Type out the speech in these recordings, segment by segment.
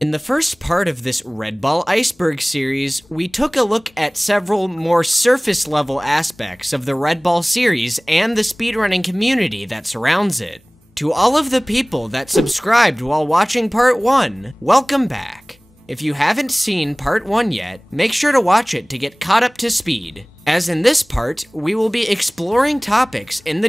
In the first part of this Red Ball Iceberg series, we took a look at several more surface level aspects of the Red Ball series and the speedrunning community that surrounds it. To all of the people that subscribed while watching part 1, welcome back. If you haven't seen part 1 yet, make sure to watch it to get caught up to speed. As in this part, we will be exploring topics in the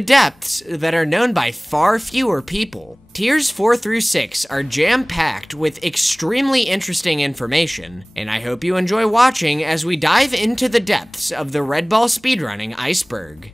depths that are known by far fewer people. Tiers 4 through 6 are jam-packed with extremely interesting information, and I hope you enjoy watching as we dive into the depths of the Red Ball speedrunning iceberg.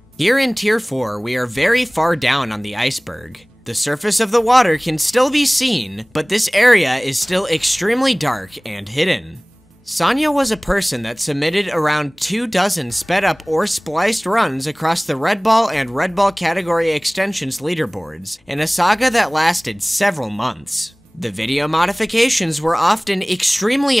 Here in Tier 4, we are very far down on the iceberg. The surface of the water can still be seen, but this area is still extremely dark and hidden. Sonya was a person that submitted around two dozen sped up or spliced runs across the Red Ball and Red Ball category extensions leaderboards, in a saga that lasted several months. The video modifications were often extremely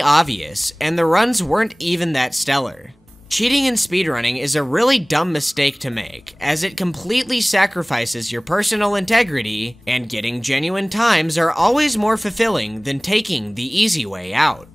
obvious, and the runs weren't even that stellar. Cheating in speedrunning is a really dumb mistake to make, as it completely sacrifices your personal integrity, and getting genuine times are always more fulfilling than taking the easy way out.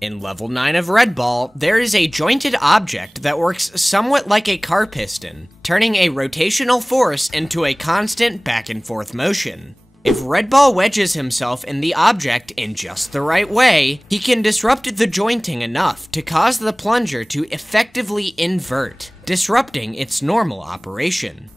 In level 9 of Red Ball, there is a jointed object that works somewhat like a car piston, turning a rotational force into a constant back and forth motion. If Red Ball wedges himself in the object in just the right way, he can disrupt the jointing enough to cause the plunger to effectively invert, disrupting its normal operation.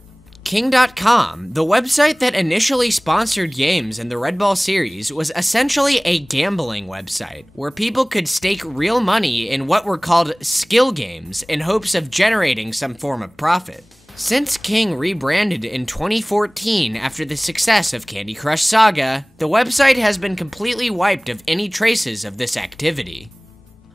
King.com, the website that initially sponsored games in the Red Ball series, was essentially a gambling website where people could stake real money in what were called skill games in hopes of generating some form of profit. Since King rebranded in 2014 after the success of Candy Crush Saga, the website has been completely wiped of any traces of this activity.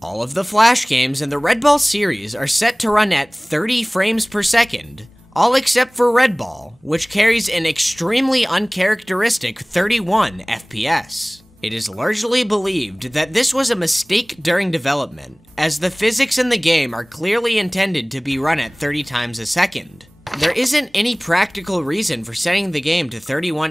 All of the Flash games in the Red Ball series are set to run at 30 frames per second, all except for Red Ball, which carries an extremely uncharacteristic 31 FPS. It is largely believed that this was a mistake during development, as the physics in the game are clearly intended to be run at 30 times a second. There isn't any practical reason for setting the game to 31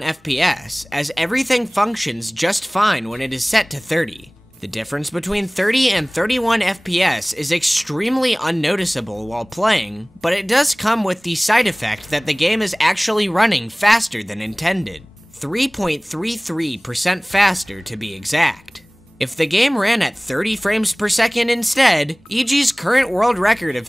FPS, as everything functions just fine when it is set to 30. The difference between 30 and 31 FPS is extremely unnoticeable while playing, but it does come with the side effect that the game is actually running faster than intended. 3.33% faster to be exact. If the game ran at 30 frames per second instead, EG's current world record of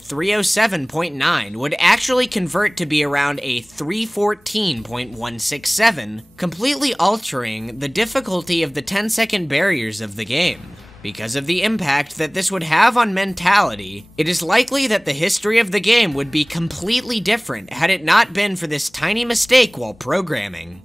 307.9 would actually convert to be around a 314.167, completely altering the difficulty of the 10 second barriers of the game. Because of the impact that this would have on mentality, it is likely that the history of the game would be completely different had it not been for this tiny mistake while programming.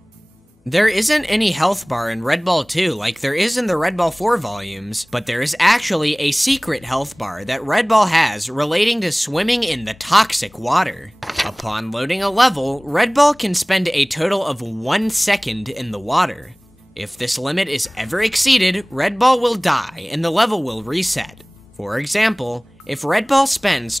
There isn't any health bar in Red Ball 2 like there is in the Red Ball 4 volumes, but there is actually a secret health bar that Red Ball has relating to swimming in the toxic water. Upon loading a level, Red Ball can spend a total of one second in the water. If this limit is ever exceeded, Red Ball will die and the level will reset. For example, if Red Ball spends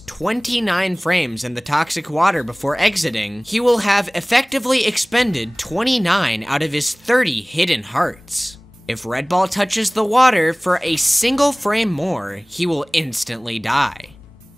29 frames in the toxic water before exiting, he will have effectively expended 29 out of his 30 hidden hearts. If Red Ball touches the water for a single frame more, he will instantly die.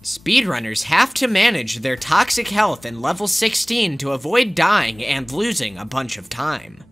Speedrunners have to manage their toxic health in level 16 to avoid dying and losing a bunch of time.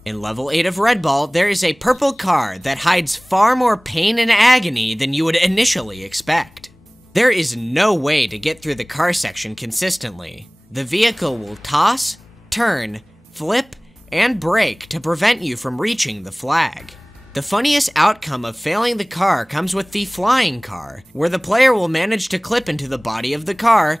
In level 8 of Red Ball, there is a purple car that hides far more pain and agony than you would initially expect. There is no way to get through the car section consistently. The vehicle will toss, turn, flip, and brake to prevent you from reaching the flag. The funniest outcome of failing the car comes with the flying car, where the player will manage to clip into the body of the car,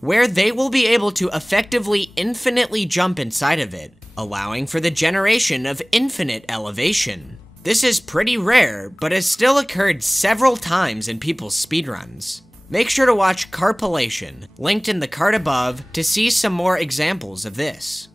where they will be able to effectively infinitely jump inside of it, allowing for the generation of infinite elevation. This is pretty rare, but has still occurred several times in people's speedruns. Make sure to watch Carpolation, linked in the card above, to see some more examples of this.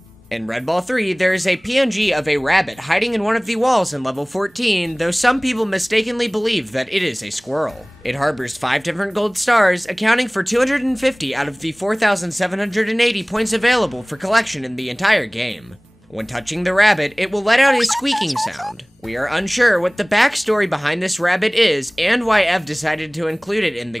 In Red Ball 3, there is a PNG of a rabbit hiding in one of the walls in level 14, though some people mistakenly believe that it is a squirrel. It harbors 5 different gold stars, accounting for 250 out of the 4,780 points available for collection in the entire game. When touching the rabbit, it will let out a squeaking sound. We are unsure what the backstory behind this rabbit is and why Ev decided to include it in the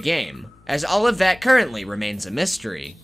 game, as all of that currently remains a mystery.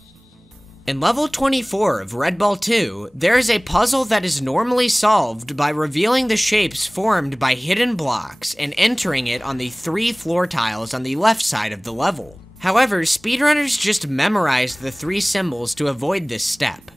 In level 24 of Red Ball 2, there is a puzzle that is normally solved by revealing the shapes formed by hidden blocks and entering it on the three floor tiles on the left side of the level. However, speedrunners just memorize the three symbols to avoid this step.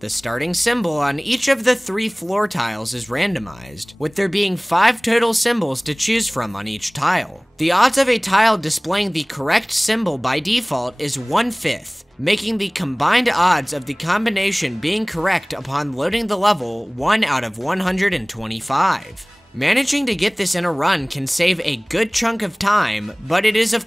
The starting symbol on each of the three floor tiles is randomized, with there being five total symbols to choose from on each tile. The odds of a tile displaying the correct symbol by default is one-fifth, making the combined odds of the combination being correct upon loading the level 1 out of 125. Managing to get this in a run can save a good chunk of time, but it is of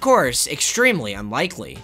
course extremely unlikely.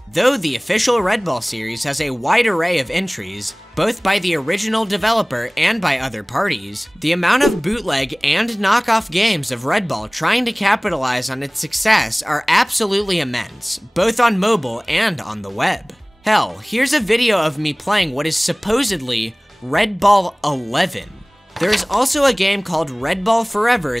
Though the official Red Ball series has a wide array of entries, both by the original developer and by other parties, the amount of bootleg and knockoff games of Red Ball trying to capitalize on its success are absolutely immense, both on mobile and on the web. Hell, here's a video of me playing what is supposedly Red Ball 11. There's also a game called Red Ball Forever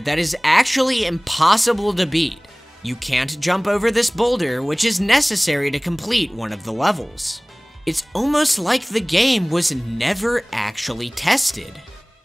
that is actually impossible to beat. You can't jump over this boulder, which is necessary to complete one of the levels. It's almost like the game was never actually tested.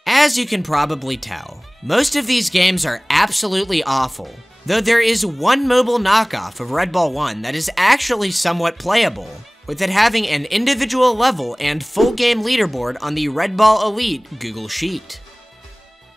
As you can probably tell, most of these games are absolutely awful, though there is one mobile knockoff of Red Ball 1 that is actually somewhat playable, with it having an individual level and full game leaderboard on the Red Ball Elite Google Sheet.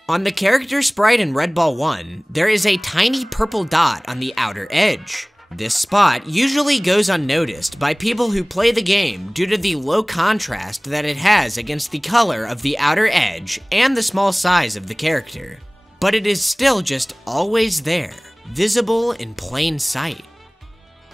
On the character sprite in Red Ball 1, there is a tiny purple dot on the outer edge. This spot usually goes unnoticed by people who play the game due to the low contrast that it has against the color of the outer edge and the small size of the character. But it is still just always there, visible in plain sight.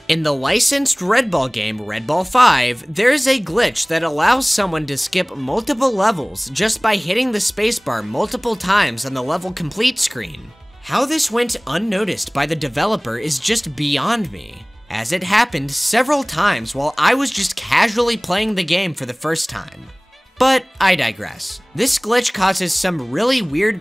In the licensed Red Ball game Red Ball 5, there's a glitch that allows someone to skip multiple levels just by hitting the spacebar multiple times on the level complete screen. How this went unnoticed by the developer is just beyond me, as it happened several times while I was just casually playing the game for the first time. But I digress. This glitch causes some really weird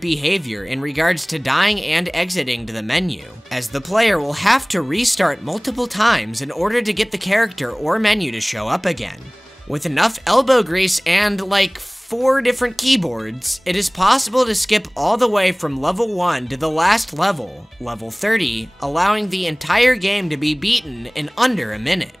behavior in regards to dying and exiting to the menu, as the player will have to restart multiple times in order to get the character or menu to show up again. With enough elbow grease and like four different keyboards, it is possible to skip all the way from level 1 to the last level, level 30, allowing the entire game to be beaten in under a minute.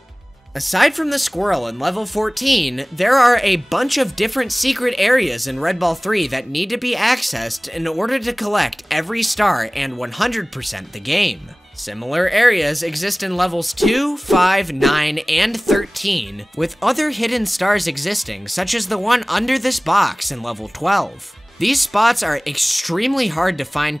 Aside from the squirrel in level 14, there are a bunch of different secret areas in Red Ball 3 that need to be accessed in order to collect every star and 100% the game. Similar areas exist in levels 2, 5, 9, and 13, with other hidden stars existing, such as the one under this box in level 12. These spots are extremely hard to find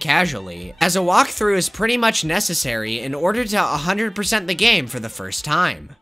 casually, as a walkthrough is pretty much necessary in order to 100% the game for the first time.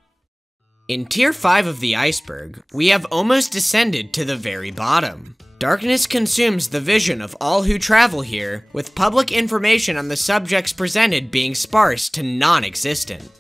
In Tier 5 of the iceberg, we have almost descended to the very bottom. Darkness consumes the vision of all who travel here, with public information on the subjects presented being sparse to non-existent.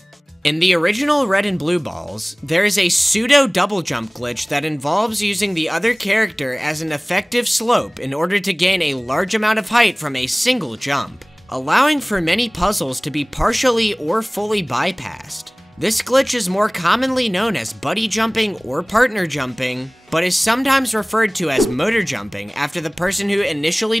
In the original red and blue balls, there is a pseudo double jump glitch that involves using the other character as an effective slope in order to gain a large amount of height from a single jump, allowing for many puzzles to be partially or fully bypassed. This glitch is more commonly known as buddy jumping or partner jumping, but is sometimes referred to as motor jumping after the person who initially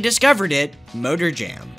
discovered it, Motor Jam.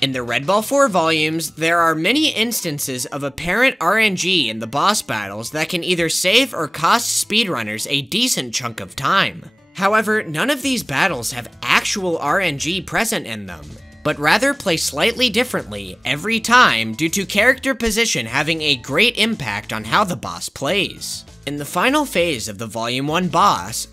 In the Red Ball 4 volumes, there are many instances of apparent RNG in the boss battles that can either save or cost speedrunners a decent chunk of time. However, none of these battles have actual RNG present in them, but rather play slightly differently every time due to character position having a great impact on how the boss plays. In the final phase of the Volume 1 boss,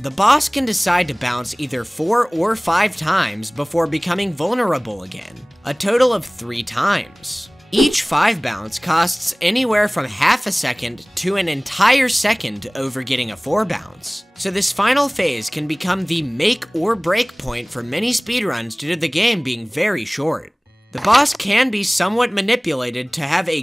the boss can decide to bounce either 4 or 5 times before becoming vulnerable again, a total of 3 times. Each 5 bounce costs anywhere from half a second to an entire second over getting a 4 bounce. So this final phase can become the make or break point for many speedruns due to the game being very short. The boss can be somewhat manipulated to have a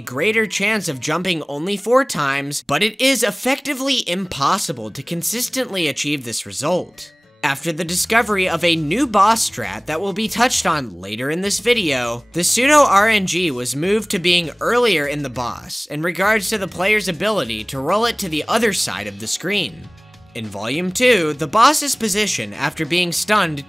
greater chance of jumping only 4 times, but it is effectively impossible to consistently achieve this result. After the discovery of a new boss strat that will be touched on later in this video, the pseudo RNG was moved to being earlier in the boss in regards to the player's ability to roll it to the other side of the screen. In Volume 2, the boss's position after being stunned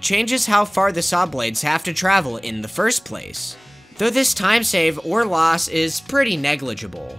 changes how far the saw blades have to travel in the first place, though this time save or loss is pretty negligible.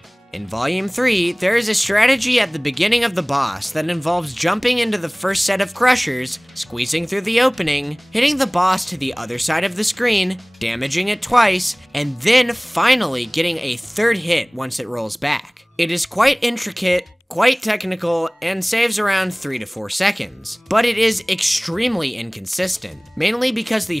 In Volume 3, there is a strategy at the beginning of the boss that involves jumping into the first set of crushers, squeezing through the opening, hitting the boss to the other side of the screen, damaging it twice, and then finally getting a third hit once it rolls back. It is quite intricate, quite technical, and saves around 3 to 4 seconds. But it is extremely inconsistent, mainly because the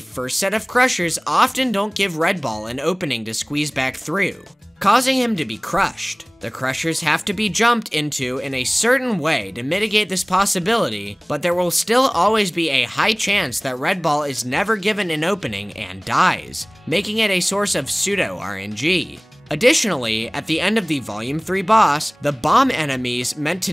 first set of crushers often don't give Red Ball an opening to squeeze back through causing him to be crushed. The crushers have to be jumped into in a certain way to mitigate this possibility, but there will still always be a high chance that Red Ball is never given an opening and dies, making it a source of pseudo RNG. Additionally, at the end of the Volume 3 boss, the bomb enemies meant to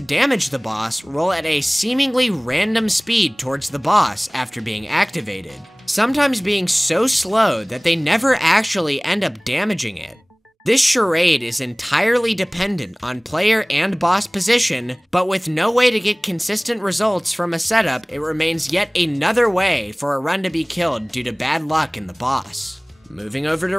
damage the boss roll at a seemingly random speed towards the boss after being activated, sometimes being so slow that they never actually end up damaging it. This charade is entirely dependent on player and boss position, but with no way to get consistent results from a setup, it remains yet another way for a run to be killed due to bad luck in the boss. Moving over to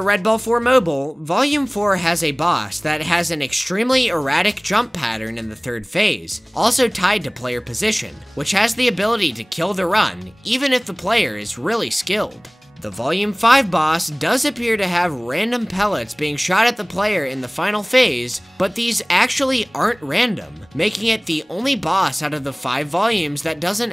Red Ball 4 Mobile, Volume 4 has a boss that has an extremely erratic jump pattern in the third phase, also tied to player position, which has the ability to kill the run, even if the player is really skilled. The Volume 5 boss does appear to have random pellets being shot at the player in the final phase, but these actually aren't random, making it the only boss out of the 5 volumes that doesn't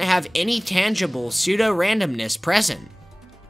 have any tangible pseudo-randomness present.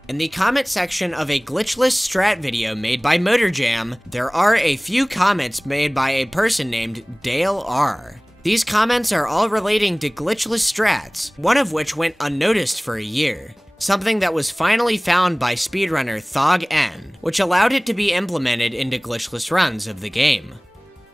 In the comment section of a glitchless strat video made by MotorJam, there are a few comments made by a person named Dale R. These comments are all relating to glitchless strats, one of which went unnoticed for a year something that was finally found by speedrunner ThogN, which allowed it to be implemented into glitchless runs of the game.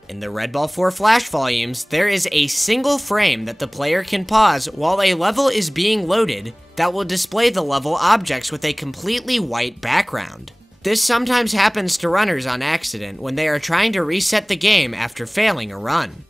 In the Red Ball 4 Flash volumes, there is a single frame that the player can pause while a level is being loaded that will display the level objects with a completely white background. This sometimes happens to runners on accident when they are trying to reset the game after failing a run.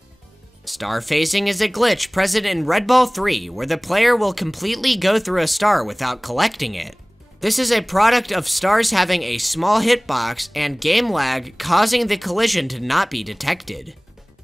Star phasing is a glitch present in Red Ball 3 where the player will completely go through a star without collecting it. This is a product of stars having a small hitbox and game lag causing the collision to not be detected.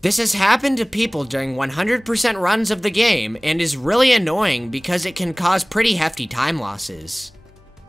This has happened to people during 100% runs of the game and is really annoying because it can cause pretty hefty time losses.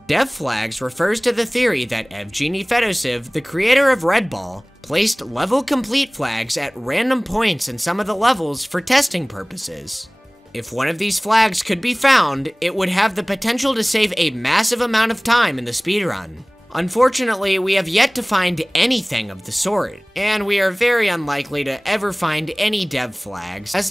Dev flags refers to the theory that Evgeny Fedosov, the creator of Red Ball, placed level complete flags at random points in some of the levels for testing purposes. If one of these flags could be found, it would have the potential to save a massive amount of time in the speedrun. Unfortunately, we have yet to find anything of the sort, and we are very unlikely to ever find any dev flags, as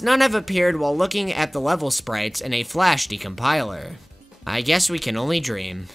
none have appeared while looking at the level sprites in a Flash decompiler. I guess we can only dream.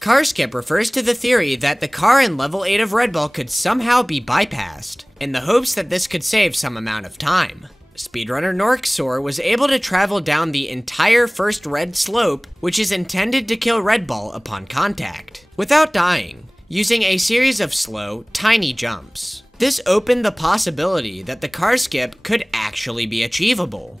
Car skip refers to the theory that the car in level 8 of Red Ball could somehow be bypassed, in the hopes that this could save some amount of time. Speedrunner Norxor was able to travel down the entire first red slope, which is intended to kill Red Ball upon contact, without dying, using a series of slow, tiny jumps. This opened the possibility that the car skip could actually be achievable.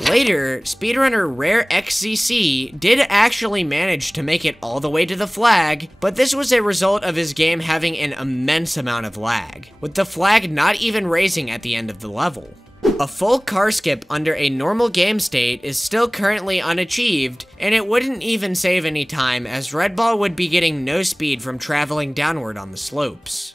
Later, speedrunner Rare XCC did actually manage to make it all the way to the flag, but this was a result of his game having an immense amount of lag, with the flag not even raising at the end of the level. A full car skip under a normal game state is still currently unachieved, and it wouldn't even save any time as Red Ball would be getting no speed from traveling downward on the slopes.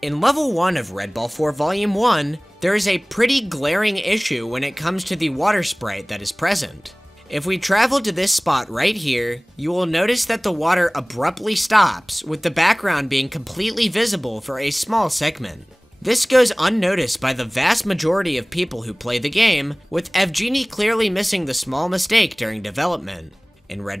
In level 1 of Red Ball 4 Volume 1, there is a pretty glaring issue when it comes to the water sprite that is present. If we travel to this spot right here, you will notice that the water abruptly stops, with the background being completely visible for a small segment. This goes unnoticed by the vast majority of people who play the game, with Evgeny clearly missing the small mistake during development. In Red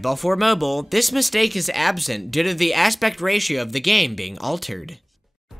Ball 4 Mobile, this mistake is absent due to the aspect ratio of the game being altered.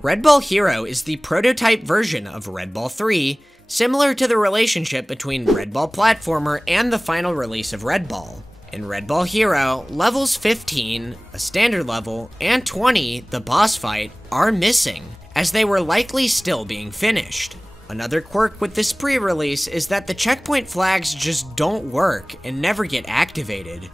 Red Ball Hero is the prototype version of Red Ball 3, similar to the relationship between Red Ball Platformer and the final release of Red Ball. In Red Ball Hero, levels 15, a standard level, and 20, the boss fight, are missing, as they were likely still being finished. Another quirk with this pre-release is that the checkpoint flags just don't work and never get activated.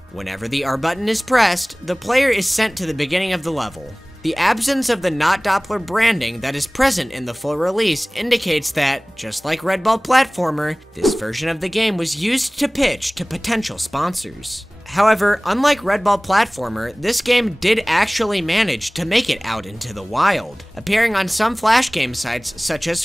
Whenever the R button is pressed, the player is sent to the beginning of the level. The absence of the Not Doppler branding that is present in the full release indicates that, just like Red Ball Platformer, this version of the game was used to pitch to potential sponsors. However, unlike Red Ball Platformer, this game did actually manage to make it out into the wild, appearing on some flash game sites such as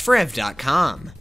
Friv.com.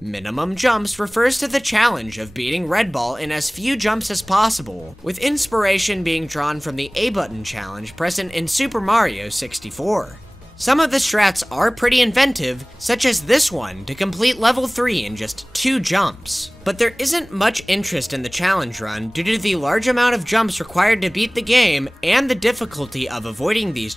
Minimum jumps refers to the challenge of beating Red Ball in as few jumps as possible, with inspiration being drawn from the A-button challenge present in Super Mario 64. Some of the strats are pretty inventive, such as this one to complete level 3 in just 2 jumps. But there isn't much interest in the challenge run due to the large amount of jumps required to beat the game and the difficulty of avoiding these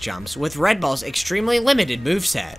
jumps with Red Ball's extremely limited moveset.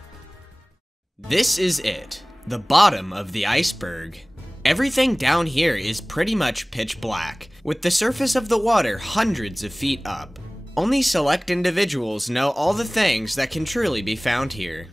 This is it, the bottom of the iceberg. Everything down here is pretty much pitch black, with the surface of the water hundreds of feet up. Only select individuals know all the things that can truly be found here.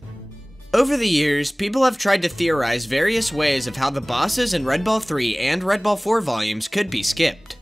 Over the years, people have tried to theorize various ways of how the bosses in Red Ball 3 and Red Ball 4 volumes could be skipped.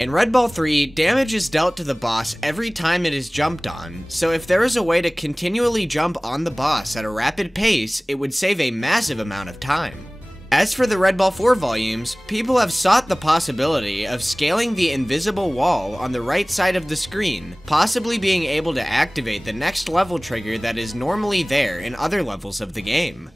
In Red Ball 3, damage is dealt to the boss every time it is jumped on, so if there is a way to continually jump on the boss at a rapid pace, it would save a massive amount of time. As for the Red Ball 4 volumes, people have sought the possibility of scaling the invisible wall on the right side of the screen, possibly being able to activate the next level trigger that is normally there in other levels of the game.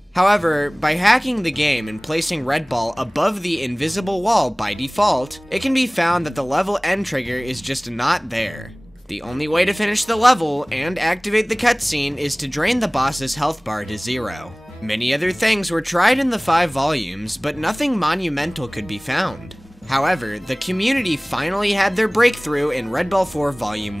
However, by hacking the game and placing Red Ball above the invisible wall by default, it can be found that the level end trigger is just not there. The only way to finish the level and activate the cutscene is to drain the boss's health bar to zero. Many other things were tried in the five volumes, but nothing monumental could be found. However, the community finally had their breakthrough in Red Ball 4 Volume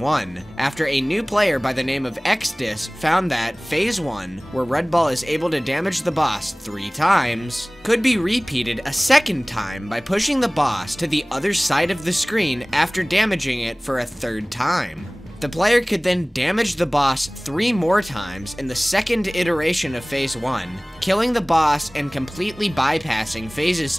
1, after a new player by the name of Xdis found that Phase 1, where Red Ball is able to damage the boss three times, could be repeated a second time by pushing the boss to the other side of the screen after damaging it for a third time. The player could then damage the boss three more times in the second iteration of Phase 1, killing the boss and completely bypassing Phases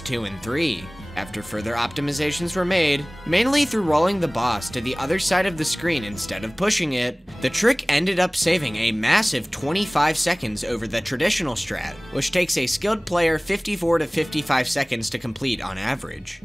2 and 3. After further optimizations were made, mainly through rolling the boss to the other side of the screen instead of pushing it, the trick ended up saving a massive 25 seconds over the traditional strat, which takes a skilled player 54 to 55 seconds to complete on average.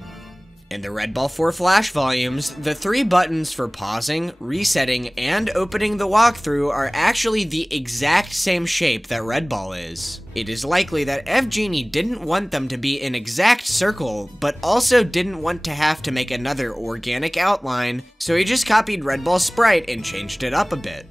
In the Red Ball 4 Flash volumes, the three buttons for pausing, resetting, and opening the walkthrough are actually the exact same shape that Red Ball is. It is likely that Evgeny didn't want them to be an exact circle, but also didn't want to have to make another organic outline, so he just copied Red Ball's sprite and changed it up a bit.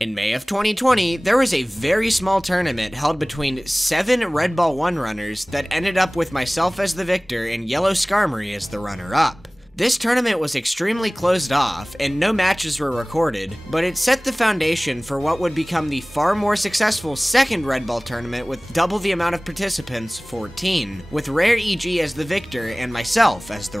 In May of 2020, there was a very small tournament held between seven Red Ball 1 runners that ended up with myself as the victor and Yellow Skarmory as the runner-up. This tournament was extremely closed off, and no matches were recorded, but it set the foundation for what would become the far more successful second Red Ball tournament with double the amount of participants, 14, with Rare EG as the victor and myself as the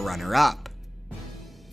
runner-up.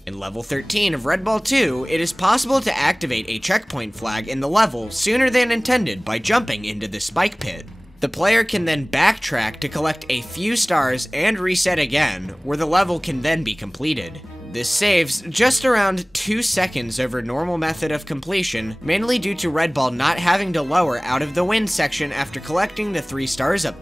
In level 13 of Red Ball 2, it is possible to activate a checkpoint flag in the level sooner than intended by jumping into the spike pit. The player can then backtrack to collect a few stars and reset again, where the level can then be completed. This saves just around 2 seconds over normal method of completion, mainly due to Red Ball not having to lower out of the wind section after collecting the 3 stars up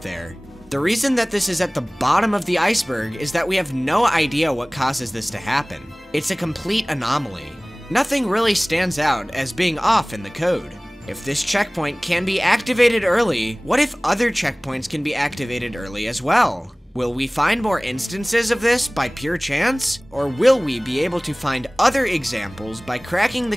there. The reason that this is at the bottom of the iceberg is that we have no idea what causes this to happen. It's a complete anomaly. Nothing really stands out as being off in the code. If this checkpoint can be activated early, what if other checkpoints can be activated early as well? Will we find more instances of this by pure chance? Or will we be able to find other examples by cracking the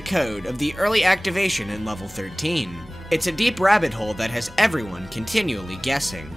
code of the early activation in level 13? It's a deep rabbit hole that has everyone continually guessing.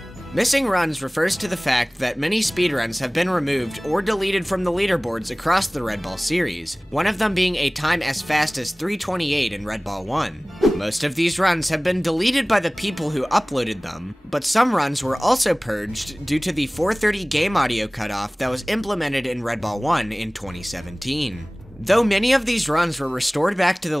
Missing runs refers to the fact that many speedruns have been removed or deleted from the leaderboards across the Red Ball series, one of them being a time as fast as 328 in Red Ball 1. Most of these runs have been deleted by the people who uploaded them, but some runs were also purged due to the 430 game audio cutoff that was implemented in Red Ball 1 in 2017. Though many of these runs were restored back to the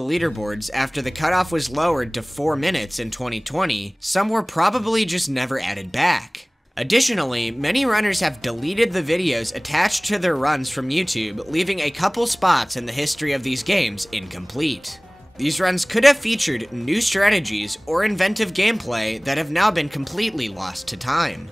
leaderboards after the cutoff was lowered to 4 minutes in 2020, some were probably just never added back. Additionally, many runners have deleted the videos attached to their runs from YouTube, leaving a couple spots in the history of these games incomplete. These runs could have featured new strategies or inventive gameplay that have now been completely lost to time.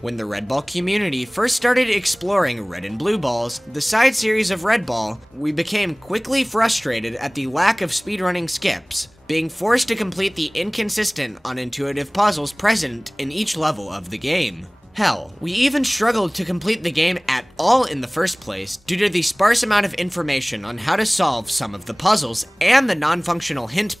When the Red Ball community first started exploring Red and Blue Balls, the side series of Red Ball, we became quickly frustrated at the lack of speedrunning skips, being forced to complete the inconsistent, unintuitive puzzles present in each level of the game. Hell, we even struggled to complete the game at all in the first place due to the sparse amount of information on how to solve some of the puzzles and the non-functional hint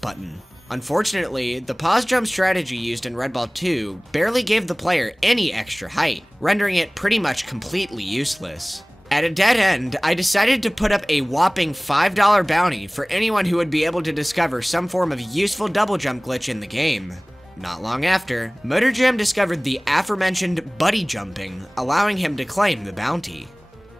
button. Unfortunately, the pause jump strategy used in Red Ball 2 barely gave the player any extra height, rendering it pretty much completely useless. At a dead end, I decided to put up a whopping $5 bounty for anyone who would be able to discover some form of useful double jump glitch in the game. Not long after, MotorJam discovered the aforementioned buddy jumping, allowing him to claim the bounty.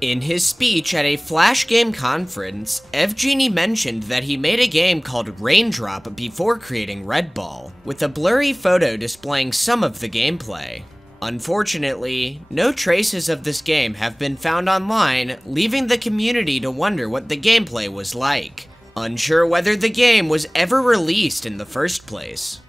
In his speech at a Flash game conference, Evgeny mentioned that he made a game called Raindrop before creating Red Ball, with a blurry photo displaying some of the gameplay. Unfortunately, no traces of this game have been found online, leaving the community to wonder what the gameplay was like, unsure whether the game was ever released in the first place.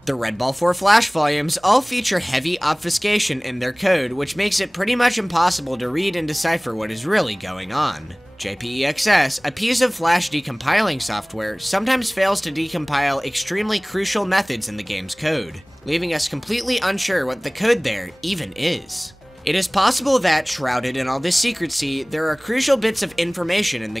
The Red Ball 4 Flash volumes all feature heavy obfuscation in their code, which makes it pretty much impossible to read and decipher what is really going on. JPEXS, a piece of Flash decompiling software, sometimes fails to decompile extremely crucial methods in the game's code, leaving us completely unsure what the code there even is. It is possible that, shrouded in all this secrecy, there are crucial bits of information in the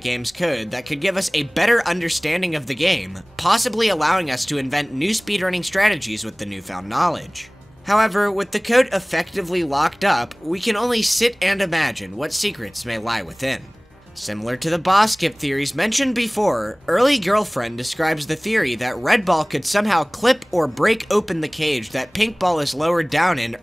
game's code that could give us a better understanding of the game, possibly allowing us to invent new speedrunning strategies with the newfound knowledge. However, with the code effectively locked up, we can only sit and imagine what secrets may lie within. Similar to the boss skip theories mentioned before, Early Girlfriend describes the theory that Red Ball could somehow clip or break open the cage that Pink Ball is lowered down in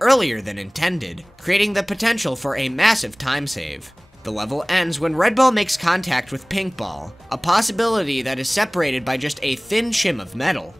earlier than intended, creating the potential for a massive time save. The level ends when Red Ball makes contact with Pink Ball, a possibility that is separated by just a thin shim of metal.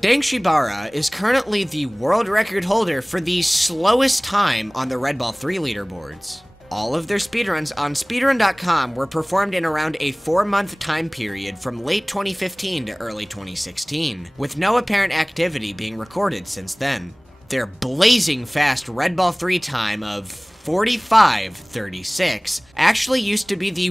Dangshibara is currently the world record holder for the slowest time on the Red Ball 3 leaderboards. All of their speedruns on speedrun.com were performed in around a four month time period from late 2015 to early 2016, with no apparent activity being recorded since then. Their blazing fast Red Ball 3 time of 45.36 actually used to be the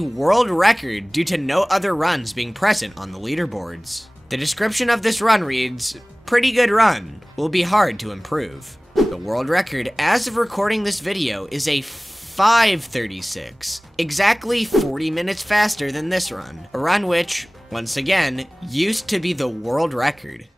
world record due to no other runs being present on the leaderboards. The description of this run reads, pretty good run, will be hard to improve. The world record as of recording this video is a 536, exactly 40 minutes faster than this run, a run which, once again, used to be the world record.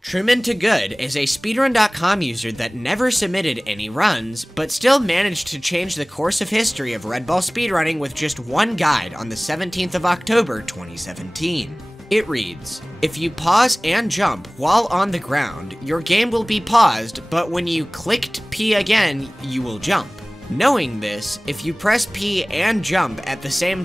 Truman to Good is a speedrun.com user that never submitted any runs, but still managed to change the course of history of Red Ball speedrunning with just one guide on the 17th of October 2017. It reads, If you pause and jump while on the ground, your game will be paused, but when you clicked P again, you will jump. Knowing this, if you press P and jump at the same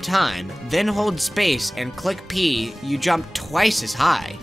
time, then hold space and click P, you jump twice as high.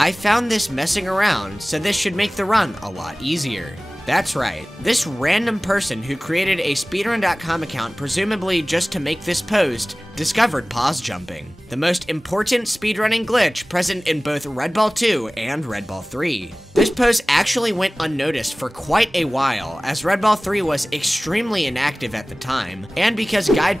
I found this messing around, so this should make the run a lot easier. That's right, this random person who created a speedrun.com account presumably just to make this post, discovered pause jumping, the most important speedrunning glitch present in both Red Ball 2 and Red Ball 3. This post actually went unnoticed for quite a while, as Red Ball 3 was extremely inactive at the time, and because guide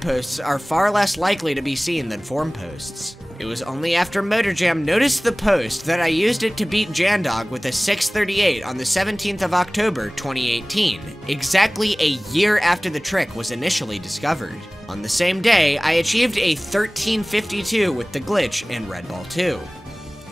posts are far less likely to be seen than forum posts. It was only after Motorjam noticed the post that I used it to beat Jandog with a 638 on the 17th of October 2018, exactly a year after the trick was initially discovered. On the same day, I achieved a 1352 with the glitch in Red Ball 2.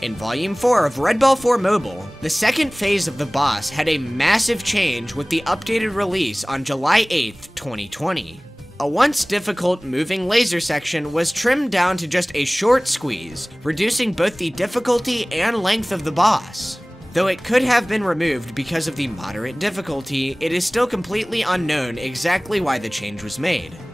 In Volume 4 of Red Ball 4 Mobile, the second phase of the boss had a massive change with the updated release on July 8th, 2020. A once difficult moving laser section was trimmed down to just a short squeeze, reducing both the difficulty and length of the boss. Though it could have been removed because of the moderate difficulty, it is still completely unknown exactly why the change was made.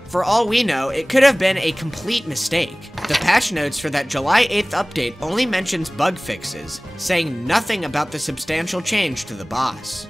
For all we know, it could have been a complete mistake. The patch notes for that July 8th update only mentions bug fixes, saying nothing about the substantial change to the boss.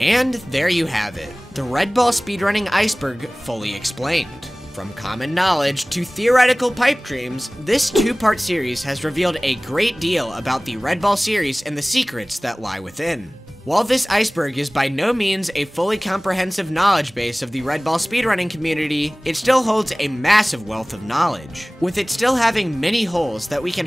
And there you have it, the Red Ball speedrunning iceberg fully explained. From common knowledge to theoretical pipe dreams, this two-part series has revealed a great deal about the Red Ball series and the secrets that lie within. While this iceberg is by no means a fully comprehensive knowledge base of the Red Ball speedrunning community, it still holds a massive wealth of knowledge, with it still having many holes that we can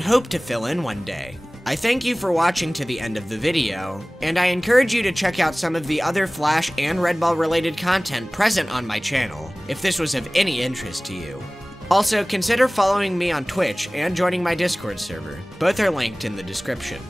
hope to fill in one day. I thank you for watching to the end of the video, and I encourage you to check out some of the other Flash and Red Ball related content present on my channel, if this was of any interest to you. Also, consider following me on Twitch and joining my Discord server. Both are linked in the description.